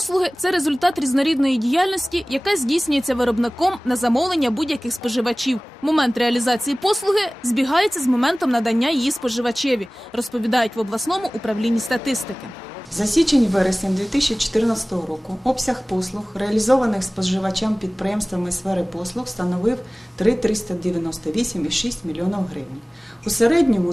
послуги це результат різнорідної діяльності, яка здійснюється виробником на замовлення будь-яких споживачів. Момент реалізації послуги збігається з моментом надання її споживачеві, розповідають в обласному управлінні статистики. За січень-вересень 2014 року обсяг послуг, реалізованих споживачам підприємствами сфери послуг, становив 3.398,6 млн гривень. У середньому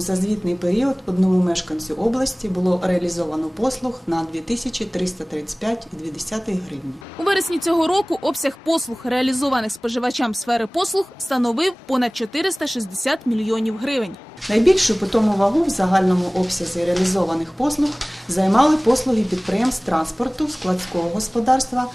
за звітний період одному мешканцю області було реалізовано послуг на 2335,2 гривні. У вересні цього року обсяг послуг, реалізованих споживачам сфери послуг, становив понад 460 мільйонів гривень. Найбільшу питому вагу в загальному обсязі реалізованих послуг займали послуги підприємств транспорту, складського господарства,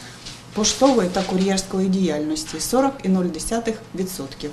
поштової та кур'єрської діяльності 40,0%,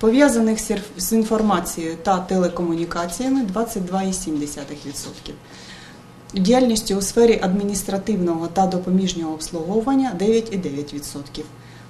пов'язаних з інформацією та телекомунікаціями 22,7%. Діяльністю у сфері адміністративного та допоміжнього обслуговування 9,9%.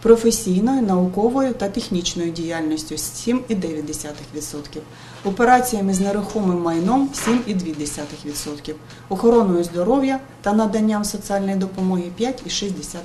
Професійною, науковою та технічною діяльністю 7,9%. Операціями з нерухомим майном 7,2%. Охороною здоров'я та наданням соціальної допомоги 5,6%.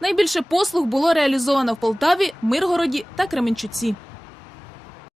Найбільше послуг було реалізовано в Полтаві, Миргороді та Кременчуці.